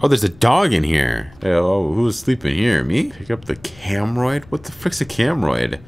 Oh, there's a dog in here. Hey, oh, who's sleeping here? Me? Pick up the camroid? What the frick's a camroid?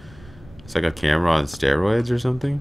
It's like a camera on steroids or something?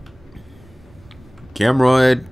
Camroid.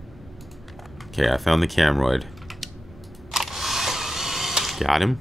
Okay, I found the camroid. Got him.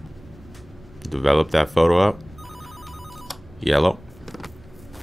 Develop that photo up. Yellow.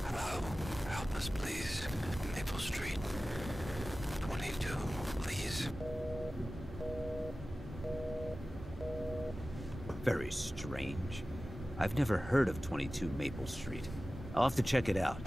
Hello. Help us, please. Maple Street. 22, please. Very strange. I've never heard of 22 Maple Street. I'll have to check it out.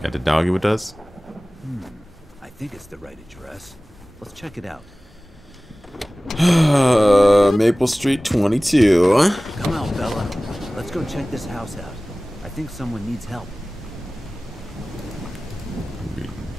Got the doggy with us. Hmm. I think it's the right address. Let's check it out. Uh, Maple Street 22. Come out, Bella. Let's go check this house out. I think someone needs help.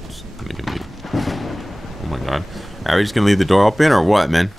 Just gonna leave- Oh my god. Are we just gonna leave the door open or what, man?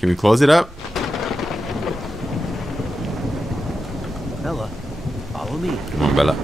Can we close it up? Bella, follow me. Come on, Bella.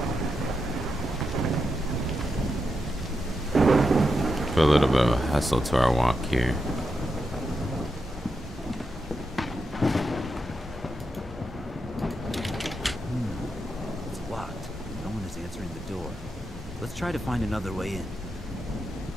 Put a little bit of hustle to our walk here. Hmm, it's locked. No one is answering the door. Let's try to find another way in.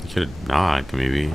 You could have knocked, maybe.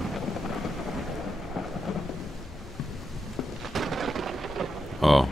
Oh.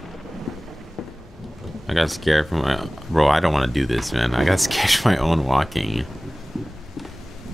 I got scared from my... Bro, I don't want to do this, man. I got scared from my own walking.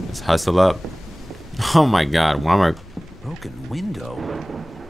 Let's hustle up. Oh my god, why am I... Broken window?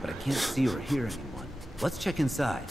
But I can't see or hear anyone. Let's check inside.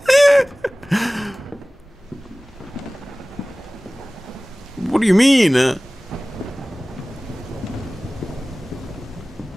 What do you mean?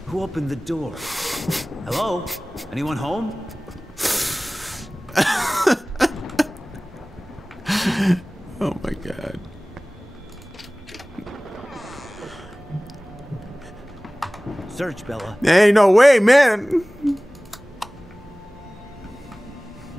Who opened the door? Hello? Anyone home? Oh my god. Search, Bella. Hey, no way, man.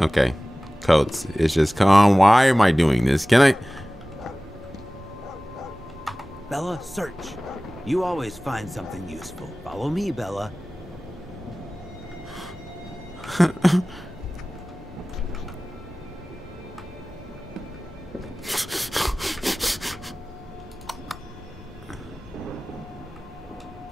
Okay. Coats. It's just, come on, why am I doing this? Can I... Bella, search. You always find something useful. Follow me, Bella.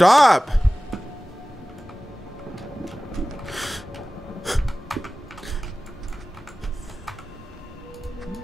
Stop!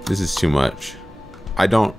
This is too much. I don't...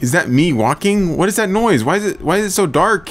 Is that me walking? What is that noise? Why is it why is it so dark?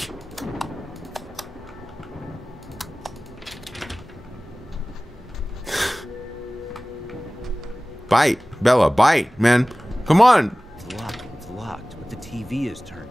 bite, Bella, bite, man. Come on. It's locked. It's locked, but the TV is turned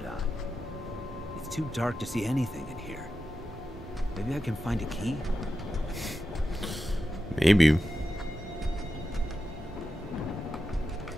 too dark to see anything in here. Maybe I can find a key? Maybe.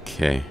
Okay.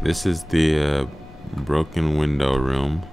This is the uh, broken window room.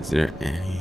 Is there any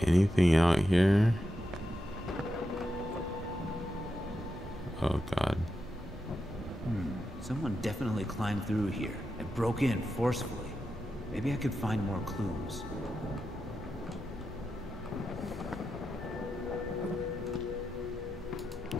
anything out here? Oh god. Hmm, someone definitely climbed through here and broke in forcefully. Maybe I could find more clues.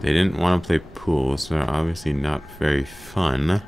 They didn't want to play pool, so they're obviously not very fun.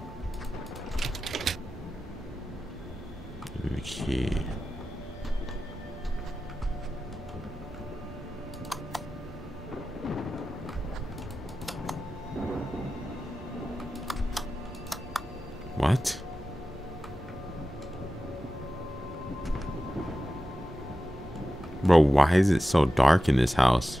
Why is it so dark in this house?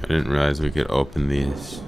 I didn't realize we could open these.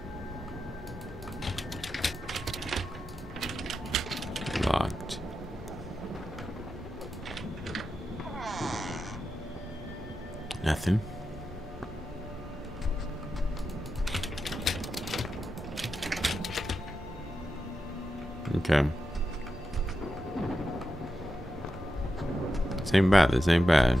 Ain't bad. This ain't bad.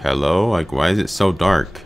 Hello? Like, why is it so dark?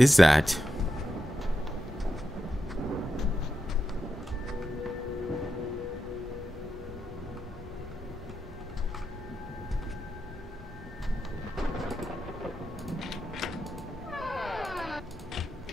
Is that?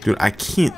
Dude, I can't.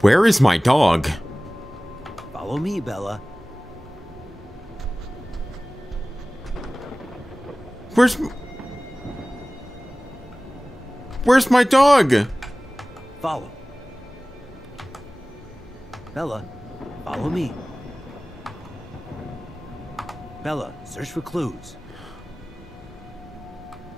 Where is my dog? Follow me, Bella. Where's... Where's my dog? Follow. Bella, follow me. Bella, search for clues.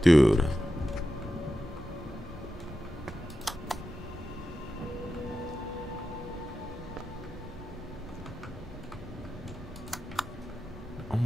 Dude.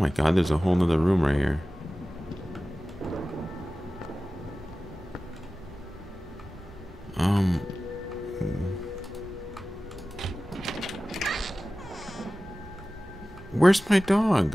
My god, there's a whole nother room right here. Um. Where's my dog?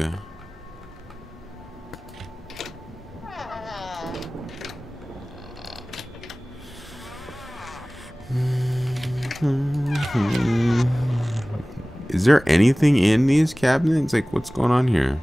Is there anything in these cabinets? Like, what's going on here?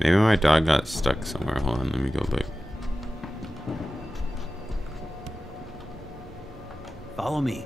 Maybe my dog got stuck somewhere. Hold on, let me go look. Follow me.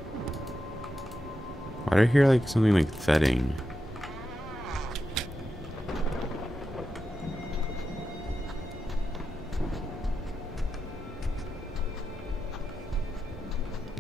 Why do I hear like something like thudding?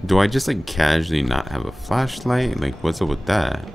Do I just like casually not have a flashlight? Like, what's up with that?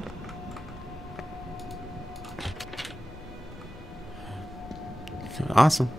Awesome.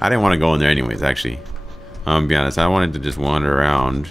I didn't want to go in there anyways, actually. I'm um, be honest, I wanted to just wander around.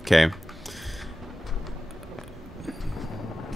Okay.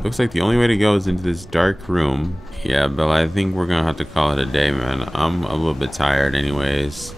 Looks like the only way to go is into this dark room. Yeah, but I think we're gonna have to call it a day, man. I'm a little bit tired anyways.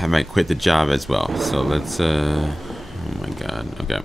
I might quit the job as well. So let's, uh... Oh my god. Okay.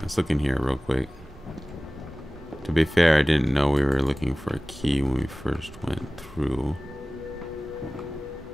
Let's look in here real quick. To be fair, I didn't know we were looking for a key when we first went through.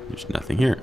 There's nothing here.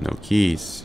No keys.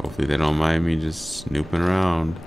Hopefully they don't mind me just snooping around.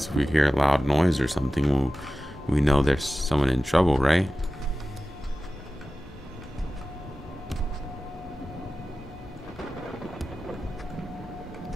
Guess if we hear a loud noise or something, we'll, we know there's someone in trouble, right?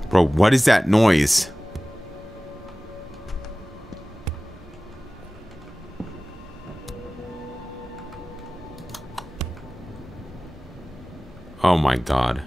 Bro, what is that noise? Oh my god.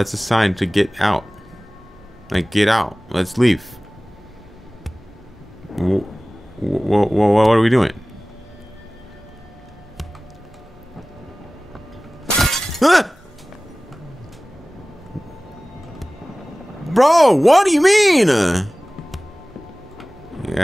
That's a sign to get out. Like, get out. Let's leave. What, what, what are we doing? Ah! Bro, what do you mean? Yeah,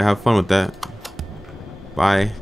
have fun with that. Bye.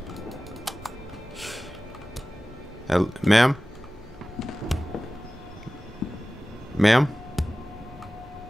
Ma'am? Ma'am?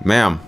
Ma'am?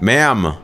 Ma'am?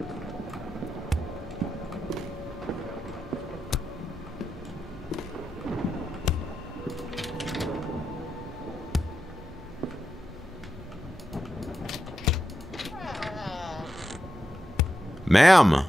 Ma'am!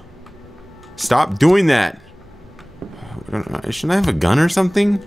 Stop doing that! Shouldn't I have a gun or something?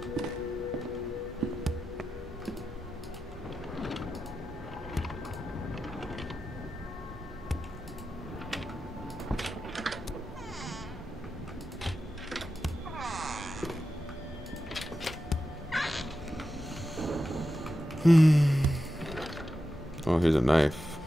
Oh, here's a knife.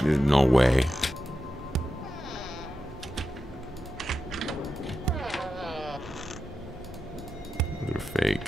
There's no way. They're fake.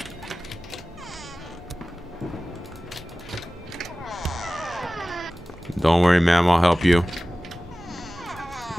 Don't worry, ma'am. I'll help you.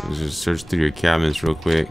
Let's just search through your cabinets real quick.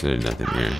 There's nothing here.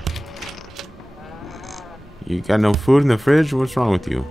You got no food in the fridge? What's wrong with you?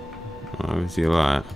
Obviously a lot.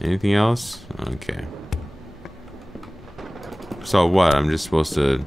Anything else? Okay. So what? I'm just supposed to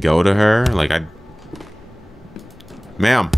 go to her? Like I... Ma'am.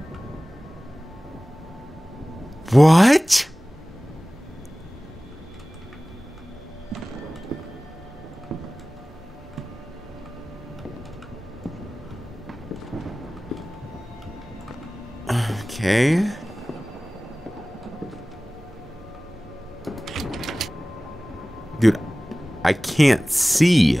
Can't see.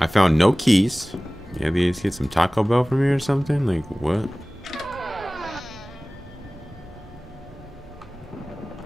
I found no keys. Maybe he's get some Taco Bell for me or something? Like, what?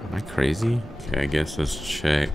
Am I crazy? Okay, I guess let's check.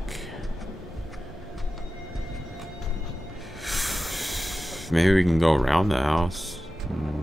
Maybe we can go around the house. Hmm.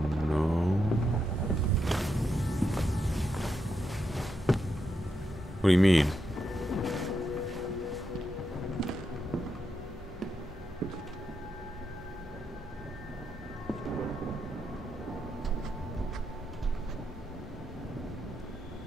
You mean?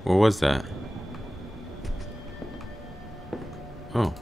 What was that? Oh.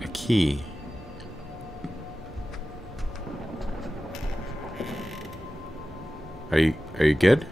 A key. Are you are you good?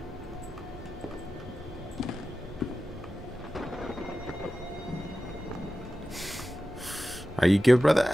Are you good, brother?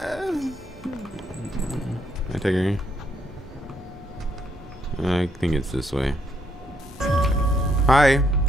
I take. I think it's this way. Hi.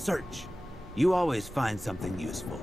Search. You always find something useful.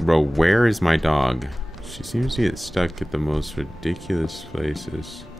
Bro, where is my dog? She seems to get stuck at the most ridiculous places.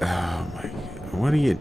Oh my... What are you...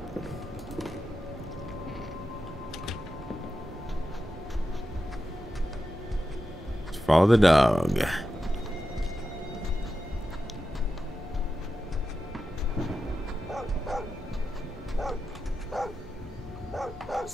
Follow the dog.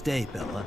Stay, Bella.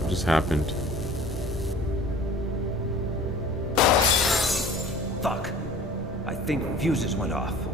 What just happened? Fuck! I think fuses went off.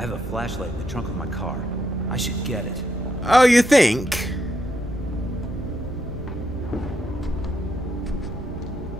I have a flashlight in the trunk of my car. I should get it. Oh, you think?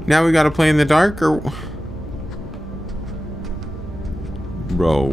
Now we gotta play in the dark, or... Bro.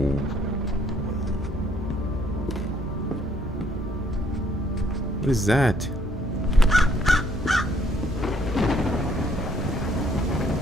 What is that?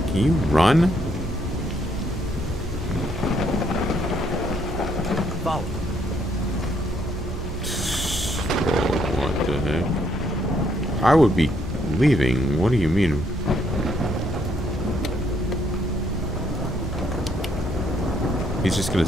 Can you run? Follow. What the heck? I would be leaving. What do you mean? He's just gonna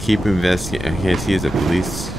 keep investigating. I guess he is a police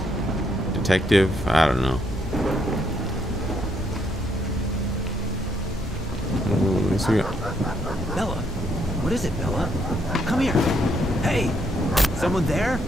detective. I don't know. Bella? What is it, Bella? Come here. Hey! Someone there?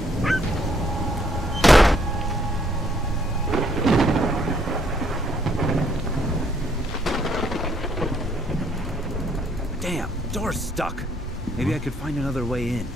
Door's stuck. Maybe I could find another way in.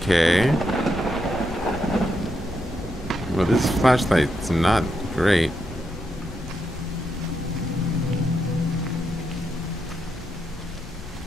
Okay. Well, this flashlight's not great.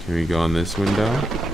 Can we go on this window?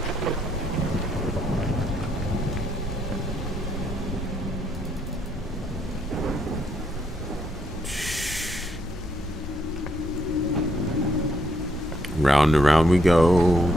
Round and round we go.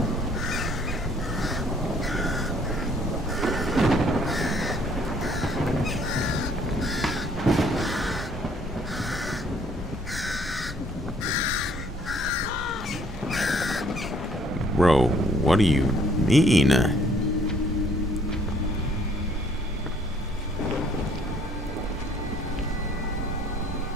Bro, what do you mean?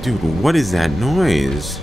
Dude, what is that noise?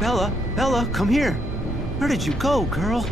Bella! Bella, come here! Where did you go, girl?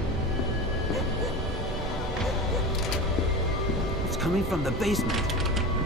It's coming from the basement.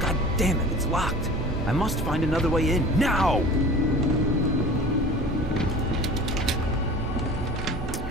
God damn it, it's locked. I must find another way in now!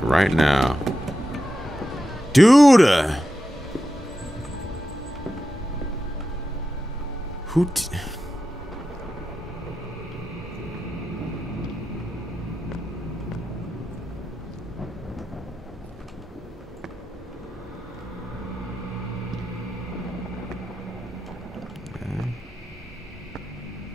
Right now. Dude! Who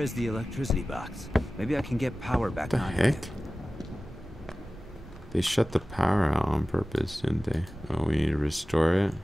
is the electricity box. Maybe I can get power back the on heck? again. They shut the power out on purpose, didn't they? Oh, we need to restore it.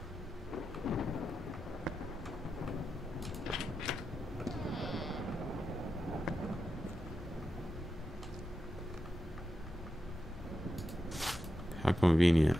How convenient.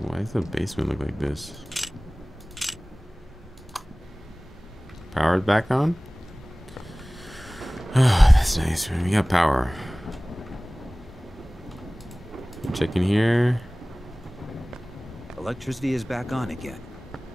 Why does the basement look like this? Power's back on? Oh, that's nice, man. We got power. Check in here. Electricity is back on again.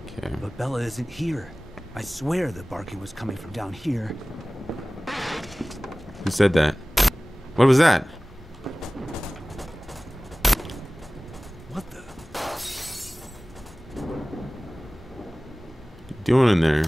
Okay. But Bella isn't here. I swear the barking was coming from down here. Who said that? What was that? What the? you doing in there?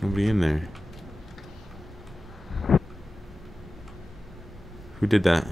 There's nobody in there. Who did that?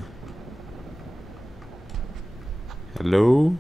Hello?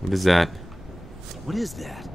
What is that? What is that?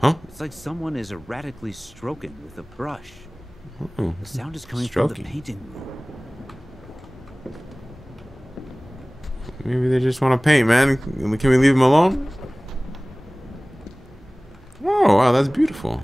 Huh? It's like someone is erratically stroking with a brush. Oh, The sound is coming Stroking. from the painting room. Maybe they just want to paint, man. Can we leave them alone? Oh, wow, that's beautiful.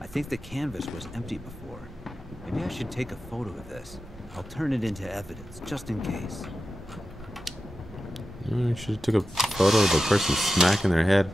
I think the canvas was empty before. Maybe I should take a photo of this. I'll turn it into evidence, just in case. I should have took a photo of the person smacking their head.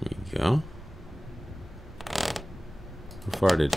There you go. Who farted?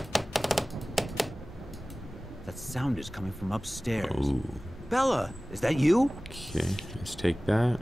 That sound is coming from upstairs. Ooh. Bella, is that you? Okay, let's take that.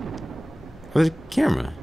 Oh, there's a camera.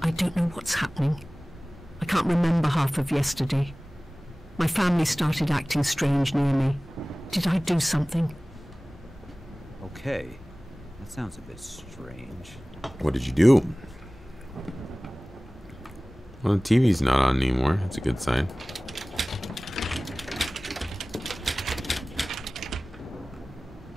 I don't know what's happening. I can't remember half of yesterday. My family started acting strange near me. Did I do something? Okay. That sounds a bit strange. What did you do? Well, the TV's not on anymore. That's a good sign.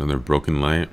Another broken light.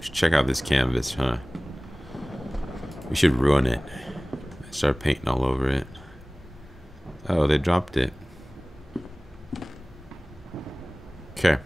Check out this canvas, huh? We should ruin it. Start painting all over it. Oh, they dropped it. Okay.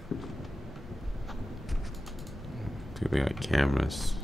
Dude, we got cameras.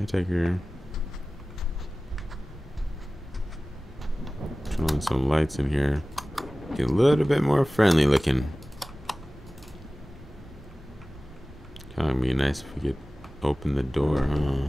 I take her. Turn on some lights in here. A little bit more friendly looking. Kind of be nice if we could open the door, huh?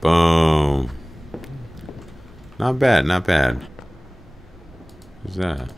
Boom. Not bad, not bad. What's that?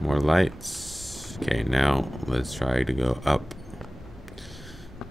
More lights. Okay, now let's try to go up.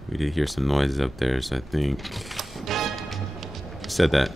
We did hear some noises up there, so I think. Said that?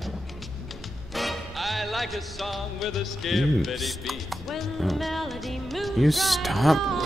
With a You beat. When oh. the melody moves You stop.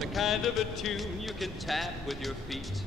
The kind of a tune you can tap with your feet.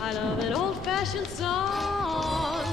I love an old-fashioned song.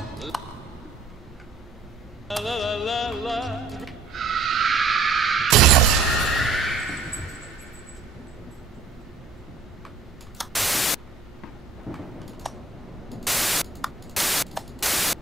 La la la la la.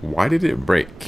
Why did it break?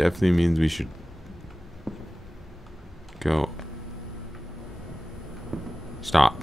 Definitely means we should go. Stop.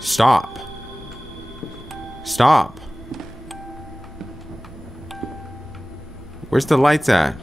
Stop. Stop. Where's the lights at?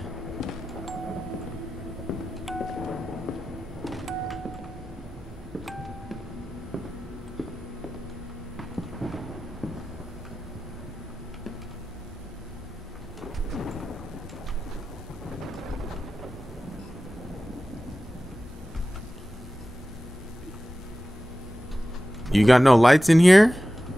You got no lights in here?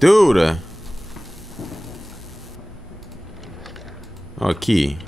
Dude. Oh, key.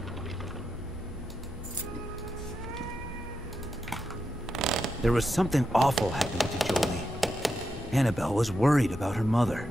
There was something awful happening to Jolie. Annabelle was worried about her mother.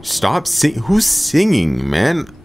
Stop sing. Who's singing, man?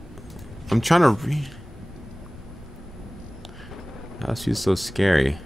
I'm trying to read. How oh, she's so scary.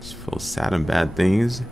Full of sad and bad things.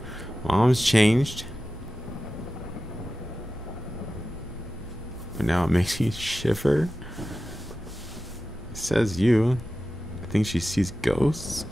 Mom's changed. But now it makes me shiver. It says you. I think she sees ghosts.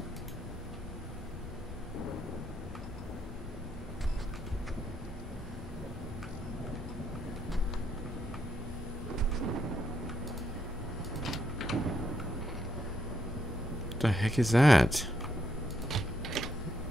What the heck is that?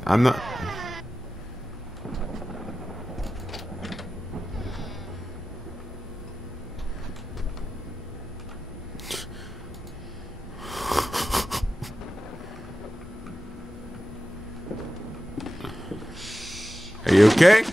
I'm not. Are you okay?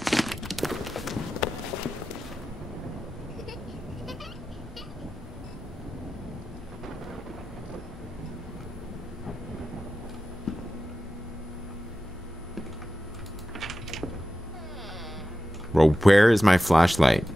Bro, where is my flashlight?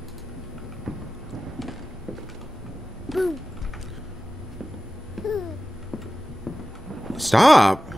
Stop!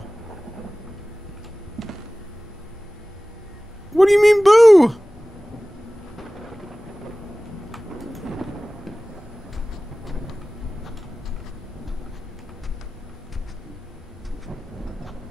What do you mean, boo?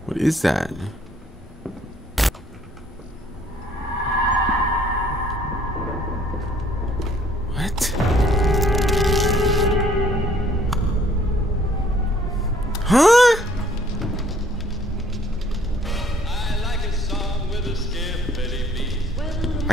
What is that?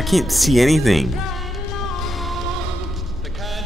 Can't see anything. Kind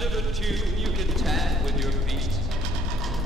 of a tune you can tap with your feet.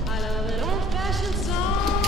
I love an old-fashioned song.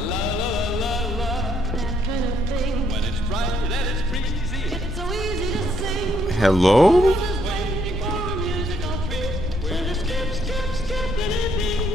La la la la la. That kind of thing. When it's right and it's breezy. It's so easy to sing. Hello? Waiting for a musical treat. With a skip, skip.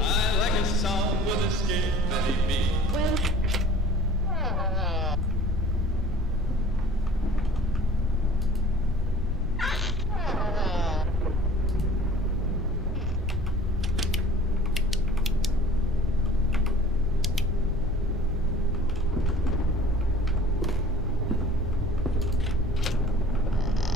I like a song with a skippity beat. When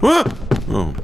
What? Oh.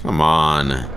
Come on.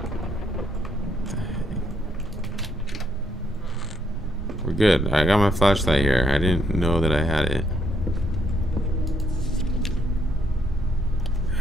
We're good. I got my flashlight here. I didn't know that I had it.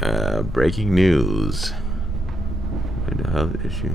Uh, breaking news. Mental health issue.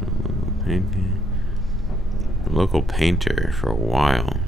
Local painting. Local painter for a while.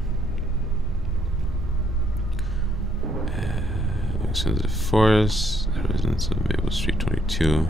Extensive forest, residents of Maple Street 22.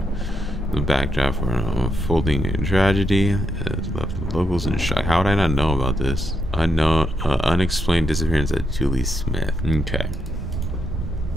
The backdrop for an unfolding tragedy has left the locals in shock. How would I not know about this? Unknown, uh, unexplained disappearance of Julie Smith. Okay,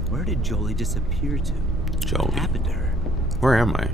Where did Jolie disappear to? What happened to her? Where am I?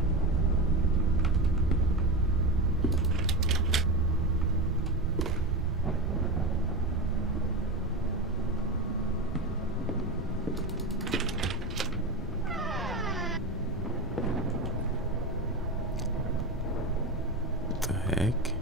What the heck?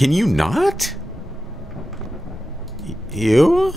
Can you not? You?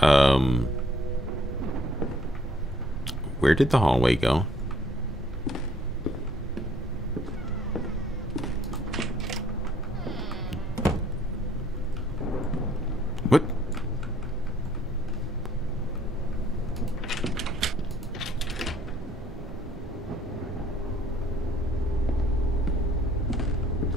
Um, where did the hallway go? What?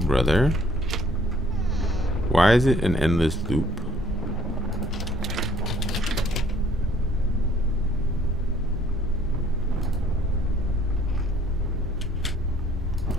Brother? Why is it an endless loop?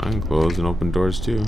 I can close and open doors too.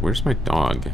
Where's my dog?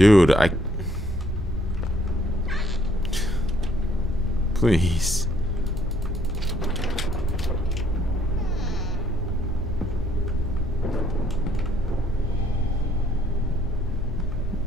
Dude, I... Please.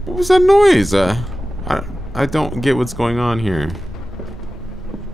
What was that noise? Uh, I, I don't get what's going on here.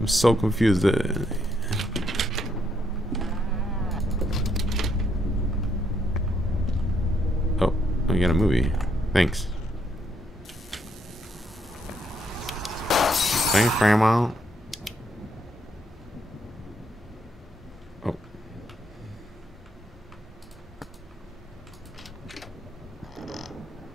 I'm so confused. Uh, oh, we got a movie. Thanks. Thanks, Grandma.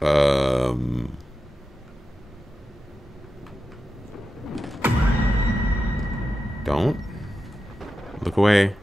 Oh. Um. Don't. Look away.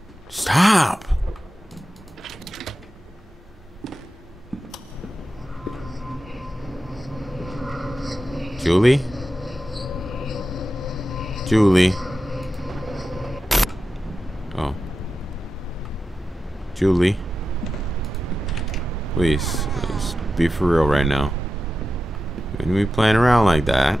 Like that.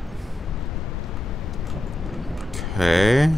Okay.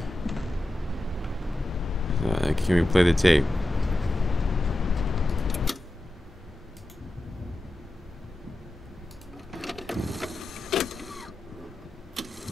Uh, can we play the tape?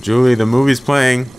Julie, the movie's playing.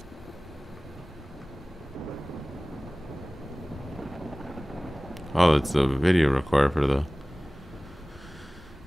Oh, it's a video recorder for the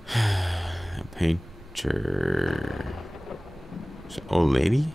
painter. Old lady?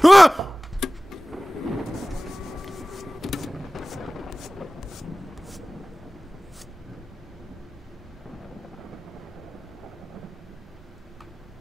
Where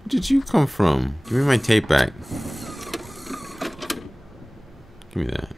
did you come from? Give me my tape back. Give me that.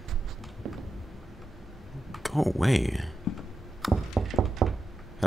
Go away.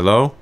Hello?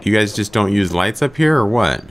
You guys just don't use lights up here or what?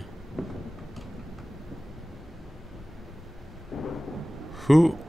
Who?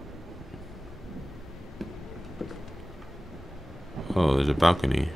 Oh, there's a balcony.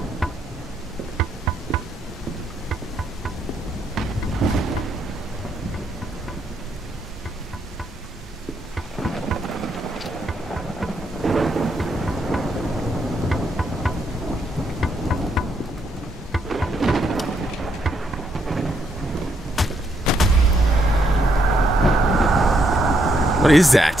What is that?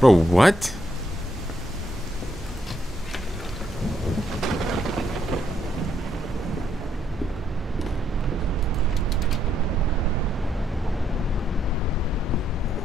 Bro, what?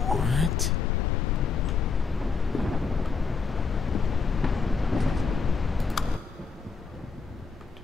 What?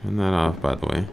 Turn that off, by the way.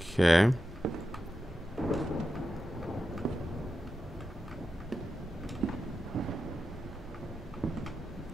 Okay.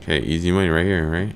Okay, easy money right here, right?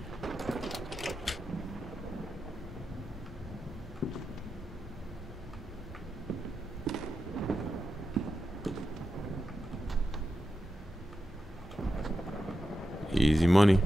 Easy money.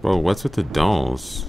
Bro, what's with the dolls?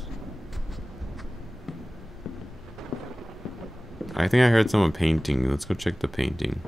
I think I heard someone painting. Let's go check the painting.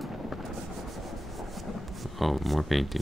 Oh, more painting.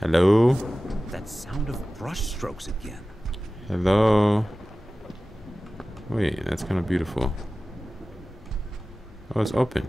Hello? That sound of brush strokes again. Hello? Wait, that's kind of beautiful. Oh, it's open.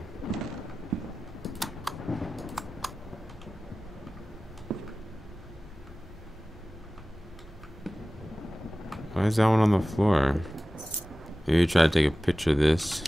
Why is that one on the floor? Maybe try to take a picture of this.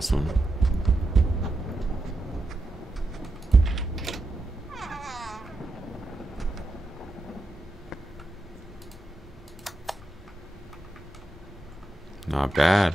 this one. Not bad.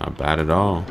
Not bad at all.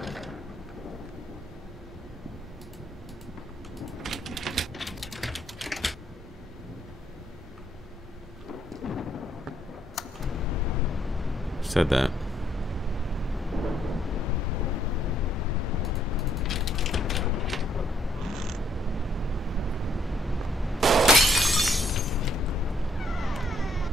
Said that.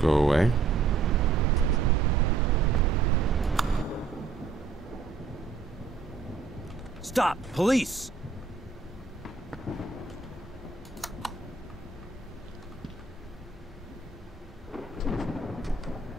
Go away. Stop! Police!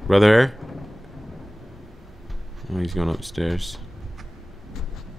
Brother? Oh, he's going upstairs.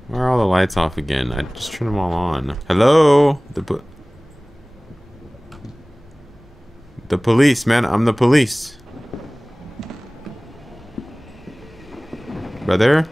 Why are all the lights off again? I just turned them all on. Hello? The po- The police, man. I'm the police. Brother?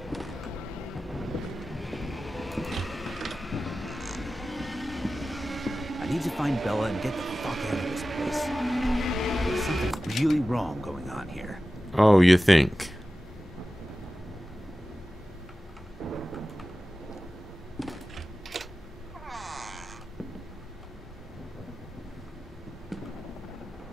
I need to find Bella and get the fuck out of this place. There's something really wrong going on here. Oh, you think?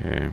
Okay.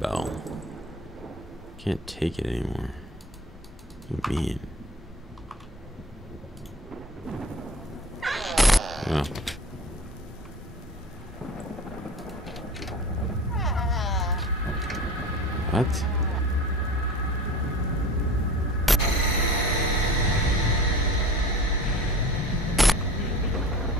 Dear can't take it anymore. What do you mean? Oh. What?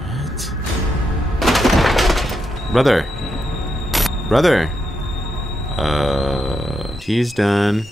What? Brother. Brother. Uh, he's done.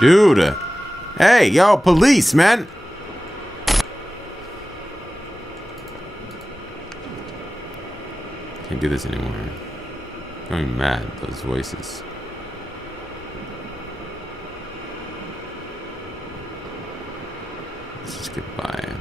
Dude. Hey, yo, police, man. Can't do this anymore. Going mad, those voices. Let's just goodbye.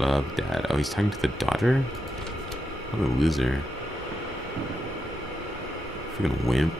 Love dad. Oh, he's talking to the daughter? What a loser. Freaking wimp.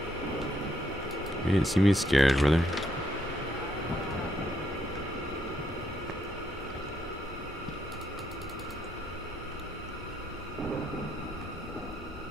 You didn't see me scared, brother.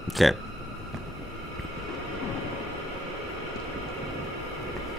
Okay.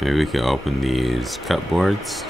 Maybe we could open these cupboards.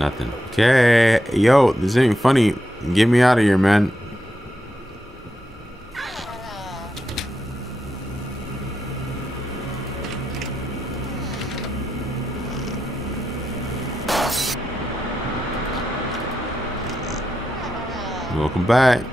Nothing. Okay. Yo, this ain't funny. Get me out of here, man. Welcome back.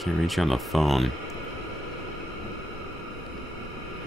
Can't reach you on the phone.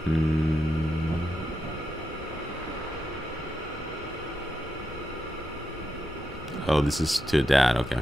Hmm. Oh, this is to dad. Okay.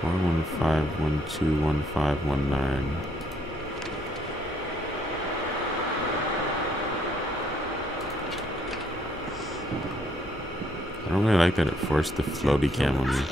Four one five one two one five one nine. Really like that it forced the floaty cam on me.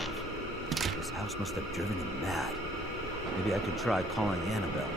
This house must have driven him mad. Maybe I could try calling Annabelle.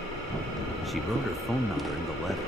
She wrote her phone number in the letter.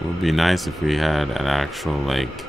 It would be nice if we had an actual like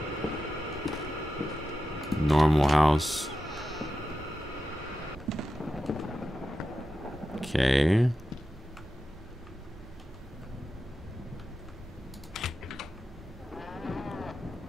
normal house. Okay.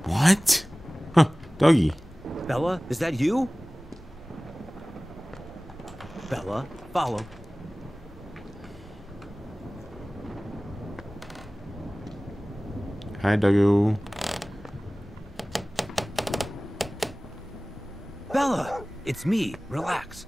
What? Huh, doggy. Bella, is that you? Bella, follow. Hi, doggo. Bella, it's me. Relax.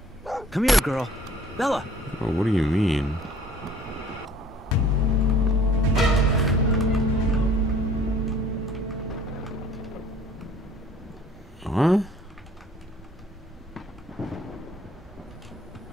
Come here, girl. Bella. Oh, what do you mean?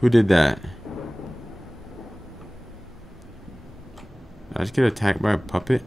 Who did that? I just get attacked by a puppet?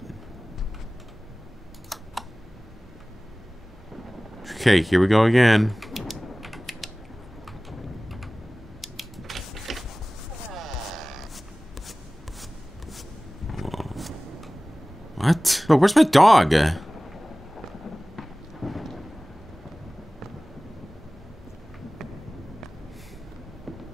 Okay, here we go again. What? But where's my dog?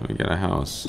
Let me get a house.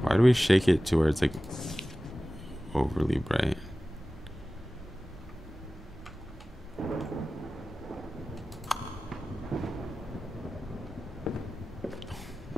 Why do we shake it to where it's like overly bright?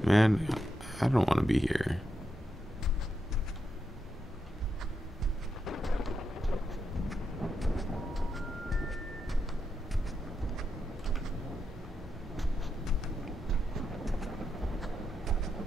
Man, I don't want to be here.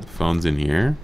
Phone's in here.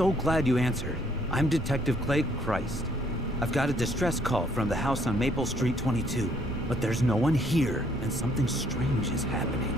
So glad you answered. I'm Detective Clay Christ. I've got a distress call from the house on Maple Street 22, but there's no one here, and something strange is happening.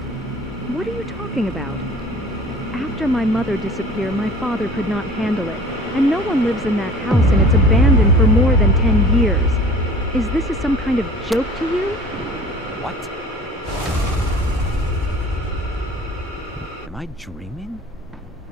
What are you talking about? After my mother disappeared, my father could not handle it, and no one lives in that house and it's abandoned for more than 10 years. Is this a, some kind of joke to you? What? Am I dreaming?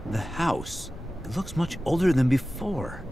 The house. It looks much older than before.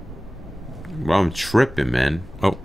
Well, I'm tripping, man. Oh,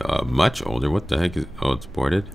uh, much older. What the heck is? Oh, it's boarded.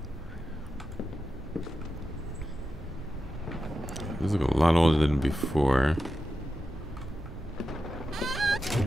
This looks a lot older than before.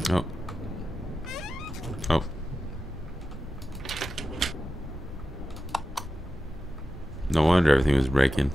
Oh. Oh. No wonder everything was breaking.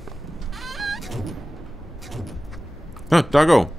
Oh, doggo.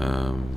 Um.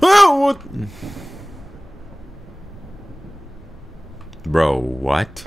Oh, what? Bro, what?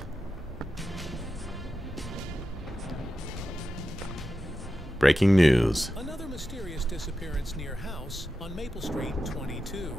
Breaking news. Another mysterious disappearance near house on Maple Street 22.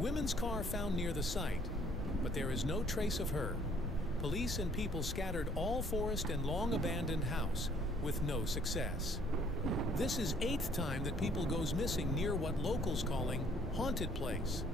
Women's car found near the site, but there is no trace of her. Police and people scattered all forest and long abandoned house with no success. This is eighth time that people goes missing near what locals calling haunted place.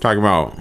Talking about.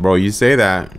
Bro, you say that,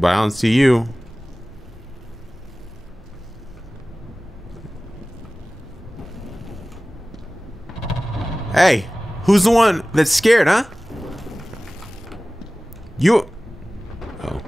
but I don't see you. Hey, who's the one that's scared, huh? You. Oh.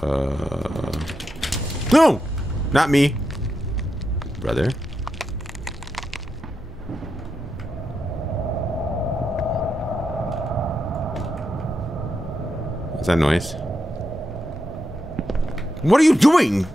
Uh. No! Not me. Brother. What's that noise? What are you doing?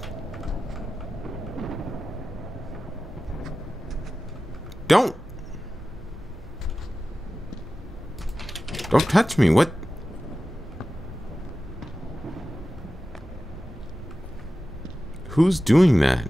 Don't. Don't touch me. What? Who's doing that?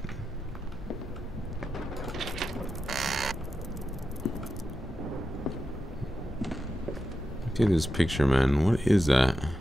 Look at this picture, man. What is that?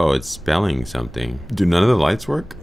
Oh, it's spelling something. Do none of the lights work?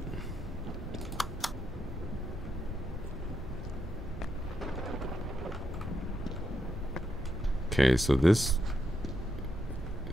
Okay, so this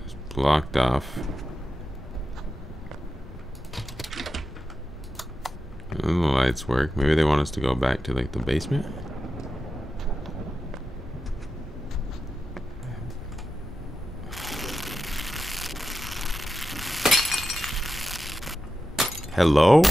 is blocked off. None of the lights work. Maybe they want us to go back to like the basement? Hello?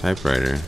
Typewriter.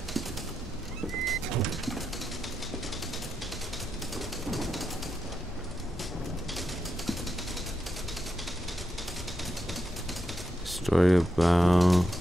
Story about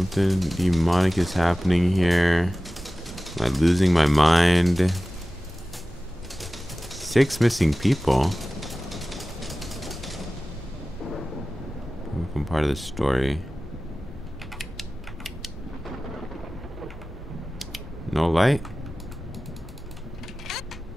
something demonic is happening here. Am I losing my mind? Six missing people. Become part of the story. No light?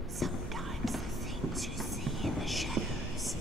Sometimes the things you see in the shadows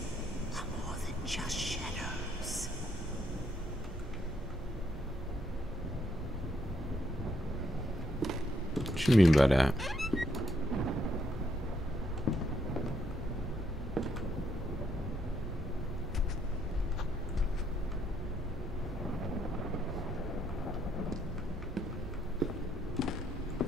are more than just shadows. What you mean by that?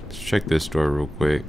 Let's check this door real quick.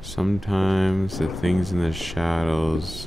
Sometimes the things in the shadows.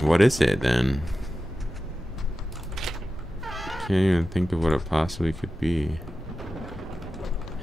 What is it then? Can't even think of what it possibly could be.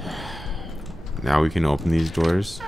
Now we can open these doors.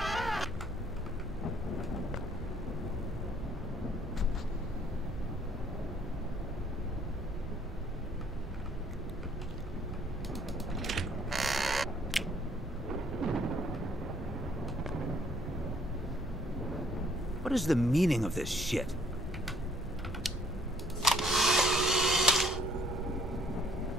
What is the meaning of this shit?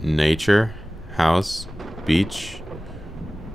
Nature, house, beach,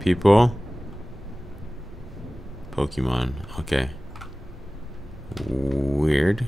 people, Pokemon. Okay. Weird.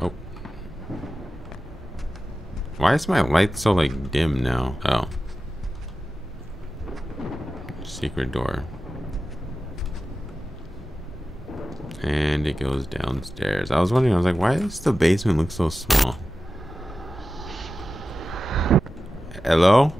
Oh. Why is my light so like dim now? Oh. Secret door. And it goes downstairs. I was wondering, I was like, why does the basement look so small? Hello?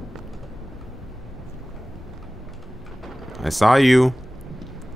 I saw you.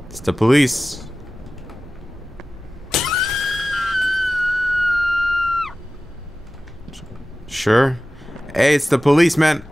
It's the police. Sure. Hey, it's the police, man.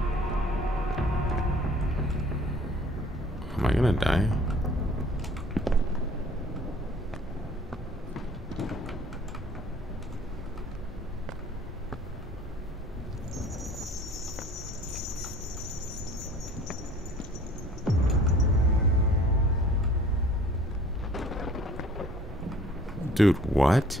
What?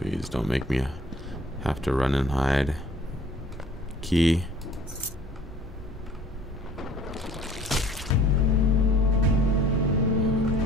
Please don't make me have to run and hide. Key.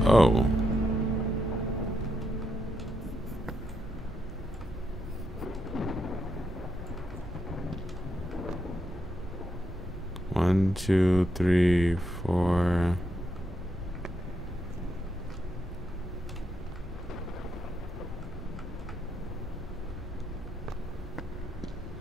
Oh. One, two, three, four.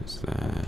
Is that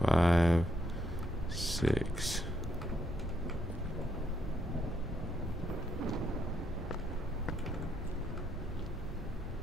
five, six?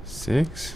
Six?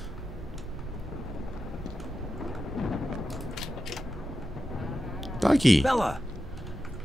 Bella!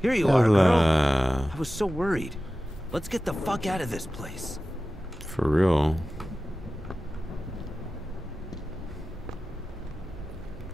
Here you are, girl. I was so worried. Let's get the fuck out of this place. For real.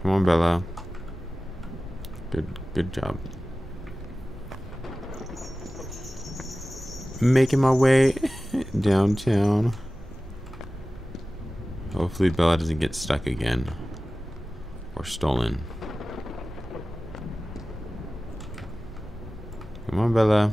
Come on, Bella. Good, good job. Making my way downtown. Hopefully Bella doesn't get stuck again. Or stolen. Come on, Bella.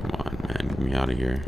Come on, man. Get me out of here.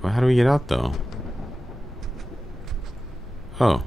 Well, how do we get out, though? Oh.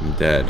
I'm dead.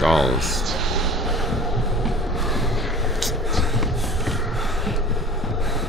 Dolls.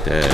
Dead.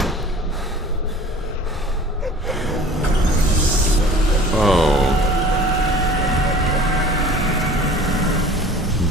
Oh.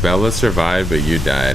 Bella survived, but you died.